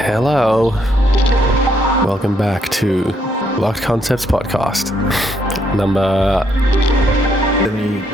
Hello. Welcome back to Locked Concepts Podcast. Number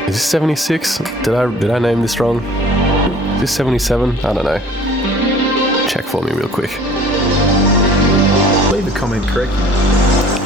is this 76? Did I did I name this wrong? Is this 77? I don't know. Check for me real quick. Leave a comment correct.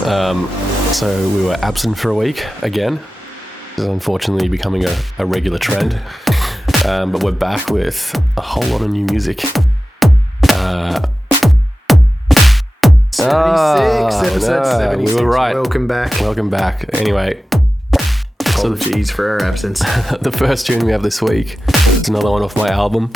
Um, so we were absent for a week again. This is unfortunately becoming a, a regular trend. Um, but we're back with a whole lot of new music. 76, Ah, episode no, 76. we were right. Welcome back. Welcome back. Anyway, Apologies for our absence. the first tune we have this week is another one off my album.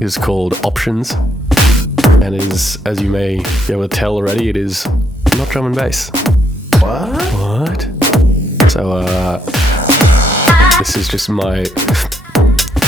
It's called Options, and is, as you may be able to tell already, it is not drum and bass. what? What? So, uh, this is just my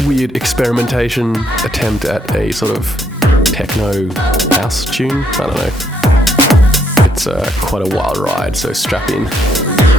weird experimentation attempt at a sort of techno house tune. I don't know. It's uh, quite a wild ride, so strap in.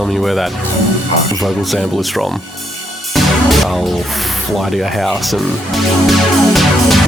Tell me where that vocal sample is from. I'll fly to your house and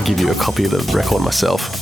give you a copy of the record myself.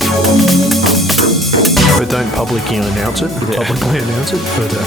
But don't publicly announce it. Publicly announce it, but uh,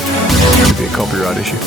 it could be a copyright issue.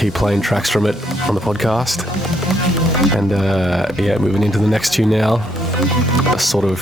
Keep playing tracks from it on the podcast. And uh, yeah, moving into the next tune now, a sort of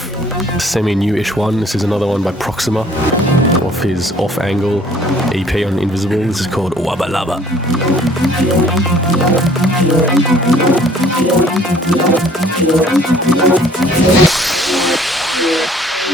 semi-newish one. This is another one by Proxima off his off-angle EP on Invisible. This is called Wubba Lubba.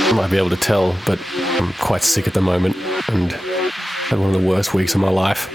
You might be able to tell, but I'm quite sick at the moment and had one of the worst weeks of my life.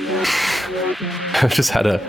I've just had a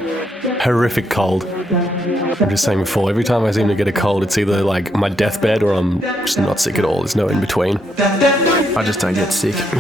horrific cold. I'm just saying before, every time I seem to get a cold, it's either like my deathbed or I'm just not sick at all. There's no in between. I just don't get sick.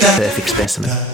Perfect specimen.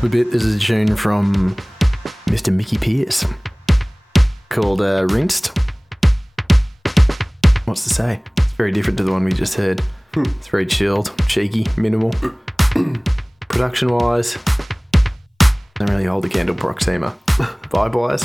up a bit, this is a tune from Mr. Mickey Pearce called uh, Rinsed. What's to say? It's very different to the one we just heard. It's very chilled, cheeky, minimal. Production wise, don't really hold a candle Proxima. Vibe wise.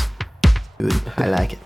I like it.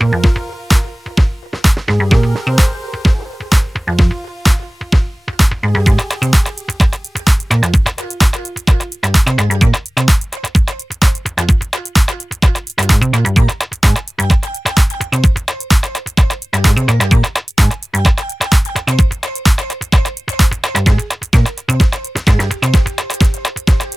To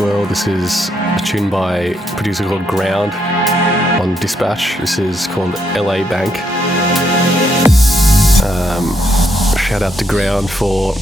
world. This is a tune by a producer called Ground on Dispatch. This is called LABank. Um, shout out to Ground for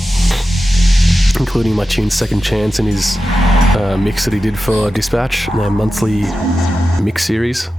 including my tune Second Chance in his uh, mix that he did for Dispatch, their monthly mix series.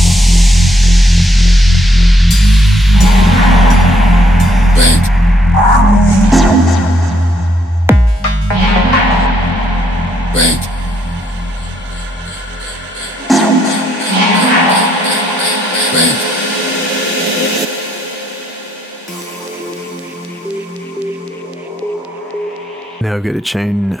Tune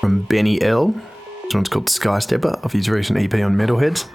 from Benny L. This one's called Skysteppa off his recent EP on Metalheadz.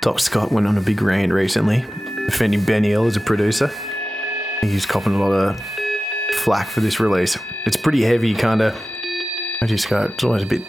Doc Scott went on a big rant recently, defending Benny L as a producer. He's copping a lot of flack for this release. It's pretty heavy, kind of. I just go, it's almost a bit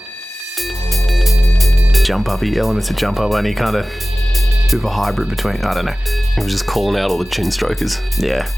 jump uppy, elements of jump up, and he kind of bit of a hybrid between, I don't know. He was just calling out all the chin strokers, Yeah.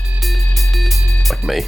like me.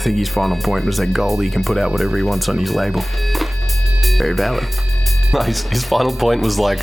I think his final point was that Goldie can put out whatever he wants on his label. Very valid. No, his, his final point was like.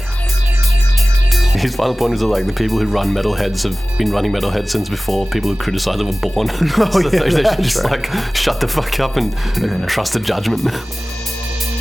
His final point was that, like the people who run Metalheadz have been running Metalheadz since before people who criticize them were born. Oh, so yeah, they, they should just right. like shut the fuck up and, and trust the judgment.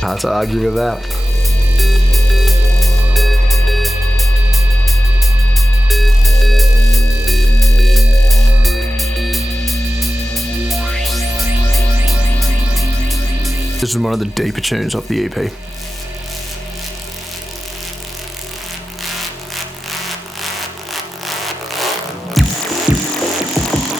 Hard to argue with that. This is one of the deeper tunes off the EP.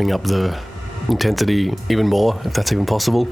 Up the intensity even more, if that's even possible.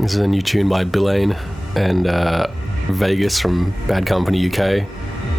This is a new tune by Billain and uh, Vegas from Bad Company UK.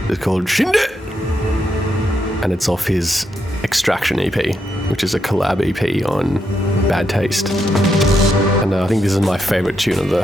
It's called Shinde! And it's off his Extraction EP, which is a collab EP on Bad Taste. And uh, I think this is my favorite tune of the,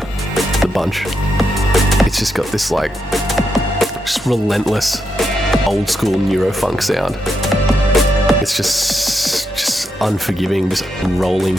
the bunch. It's just got this like just relentless old school neurofunk sound. It's just unforgiving, just rolling.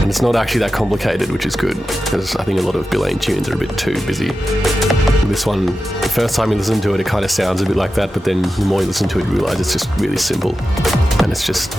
And it's not actually that complicated, which is good because I think a lot of Billain tunes are a bit too busy. This one, the first time you listen to it, it kind of sounds a bit like that, but then the more you listen to it, you realize it's just really simple. And it's just,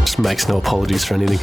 just makes no apologies for anything.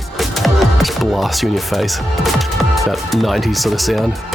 Just blasts you in your face. That 90s sort of sound.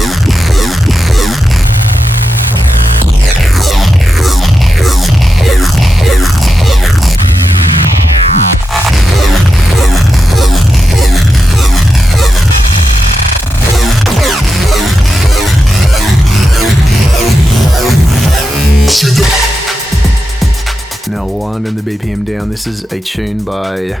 This is a tune by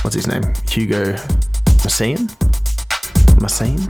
what's his name? Hugo Massien? Massien?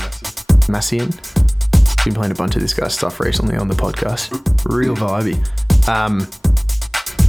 Massien? Been playing a bunch of this guy's stuff recently on the podcast. Real vibey. Um,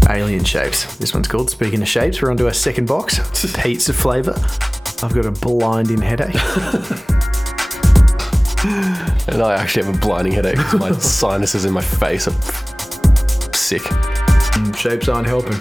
Alien Shapes. This one's called. Speaking of shapes, we're onto our second box. Pizza flavour. I've got a blinding headache. and I actually have a blinding headache because my sinuses in my face are sick. Mm, shapes aren't helping.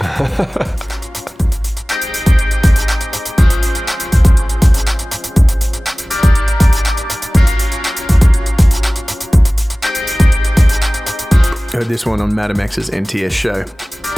Heard this one on Madam X's NTS show.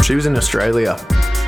She was in Australia.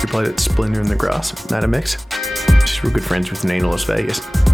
She played at Splendour in the Grass, Madam X. She's real good friends with Nina Las Vegas.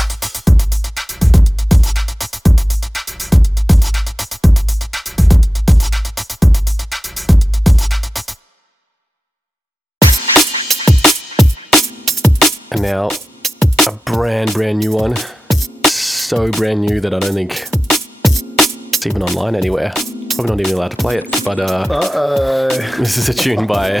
Tune by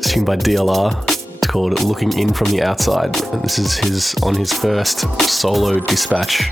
tune by DLR. It's called "Looking In From the Outside," and this is his on his first solo Dispatch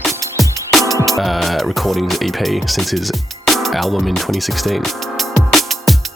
uh, recordings EP since his album in 2016.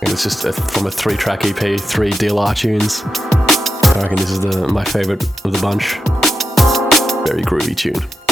And it's just a, from a three-track EP, three DLR tunes. I reckon this is the my favorite of the bunch. Very groovy tune.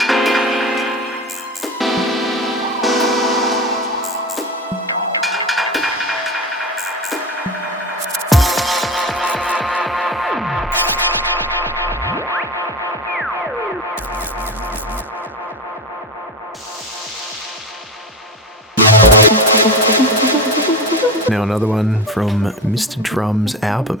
Now another one from Mr. Djrum's album.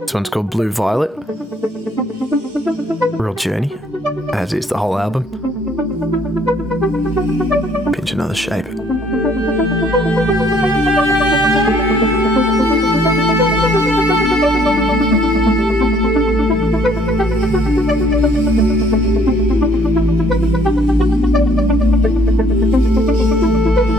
This one's called Blue Violet. Real journey, as is the whole album. Pinch another shape.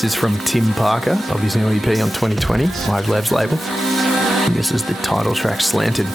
This is from Tim Parker of his new EP on 2020, Live Labs label. And this is the title track, Slanted.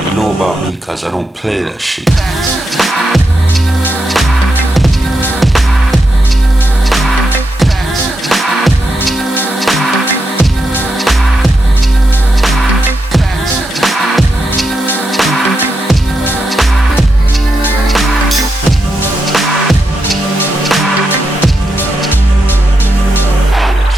You know about me because I don't play that shit.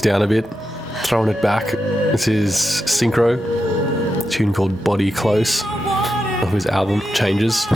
Things down a bit, throwing it back. This is Synkro, a tune called Body Close of his album Changes.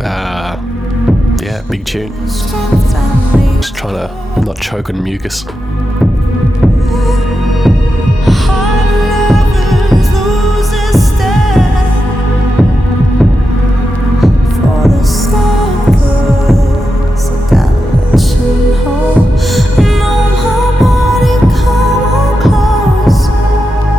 uh, yeah, big tune. Just trying to not choke on mucus.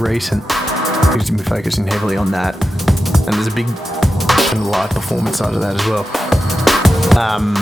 Recent. He's been focusing heavily on that. And there's a big kind of live performance side of that as well. Um,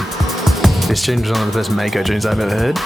this tune was one of the first Mako tunes I've ever heard.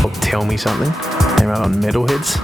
Called Tell Me Something. Came out on Metalheadz.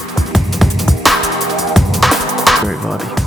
Very vibey.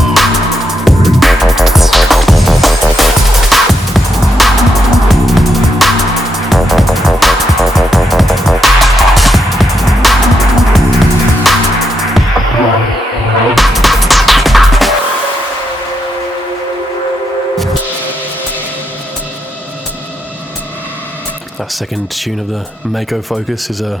Second tune of the Mako Focus is a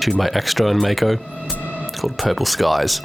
tune by Xtrah and Mako called Purple Skies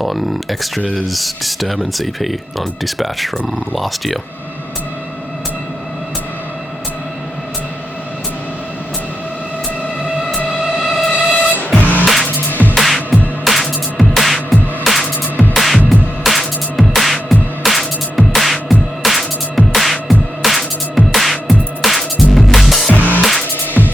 on Xtrah's Disturbance EP on Dispatch from last year.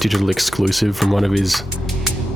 digital exclusive from one of his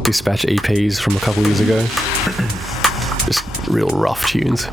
Dispatch EPs from a couple years ago. Just real rough tunes.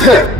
Huh.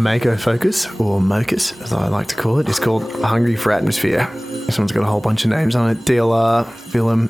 Mako focus, or Mocus as I like to call it, is called Hungry for Atmosphere. This one's got a whole bunch of names on it DLR, Villem,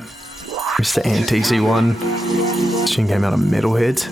Mr. Ant TC1. This tune came out of Metalheadz.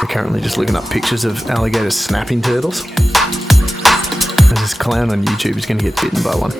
We're currently just looking up pictures of alligator snapping turtles. There's this clown on YouTube is going to get bitten by one.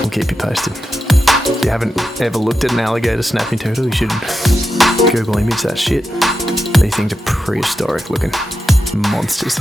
We'll keep you posted. If you haven't ever looked at an alligator snapping turtle, you should Google image that shit. These things are prehistoric looking monsters.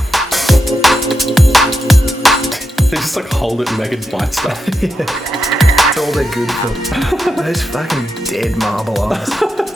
They just like hold it and make it bite stuff. That's all they're good for. Those fucking dead marble eyes.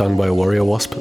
stung by a warrior wasp.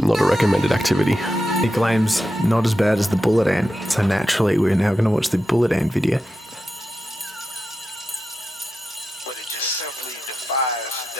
Not a recommended activity. He claims not as bad as the bullet ant. So naturally, we're now going to watch the bullet ant video.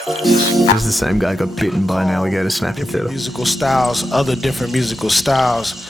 This is the same guy got bitten by an alligator snapping turtle. musical styles, other different musical styles.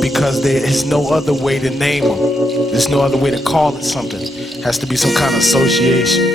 because there is no other way to name them. There's no other way to call it something. has to be some kind of association.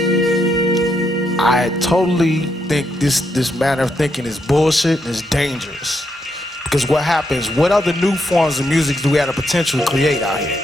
I totally think this this manner of thinking is bullshit and is dangerous. Because what happens? What other new forms of music do we have the potential to create out here?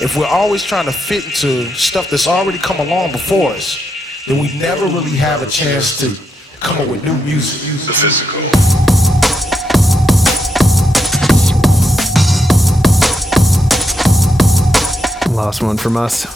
If we're always trying to fit into stuff that's already come along before us, then we never really have a chance to come up with new music. The physical. Last one from us.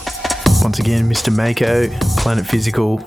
Once again, Mr. Mako, Planet Physical.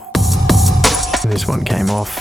And this one came off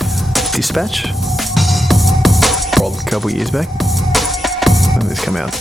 Dispatch. Probably. a couple years back. When this come out?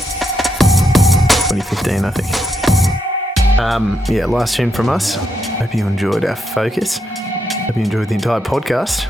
2015, I think. Um, yeah, last tune from us. Hope you enjoyed our focus. Hope you enjoyed the entire podcast.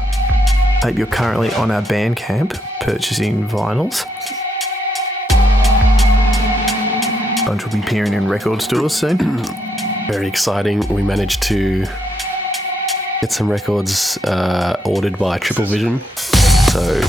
Hope you're currently on our Bandcamp purchasing vinyls. Bunch will be appearing in record stores soon. Very exciting. We managed to get some records uh, ordered by Triple Vision. So,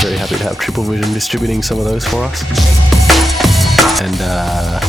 very happy to have Triple Vision distributing some of those for us. And uh,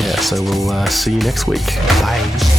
yeah, so we'll uh, see you next week. Bye.